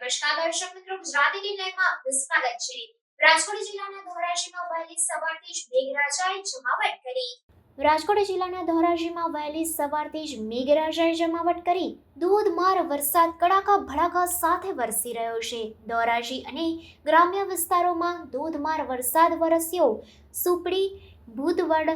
ગુજરાતી નિર્ણયમાં વિસ્ફાદક છે. રાજકોટ જિલ્લાના ધોરાજીમાં વહેલી સવારથી જ મેઘરાજાએ જમાવટ કરી. રાજકોટ જિલ્લાના ધોરાજીમાં વહેલી સવારથી જ મેઘરાજાએ જમાવટ કરી. ધોધમાર વરસાદ, કડાકા, ભડાકા સાથે વરસી રહ્યો છે. ધોરાજી અને ગ્રામ્ય વિસ્તારોમાં ધોધમાર વરસાદ વરસ્યો. સુપડી, ભૂતવડ,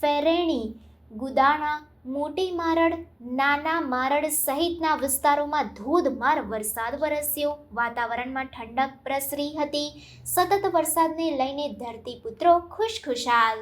ફેરેણી, ગુદાણા મોટી મારડ, નાના મારડ સહિતના વિસ્તારોમાં ધોધમાર વરસાદ વરસ્યો. વાતાવરણમાં ઠંડક પ્રસરી હતી. સતત વરસાદને લઈને ધરતીપુત્રો ખુશખુશાલ.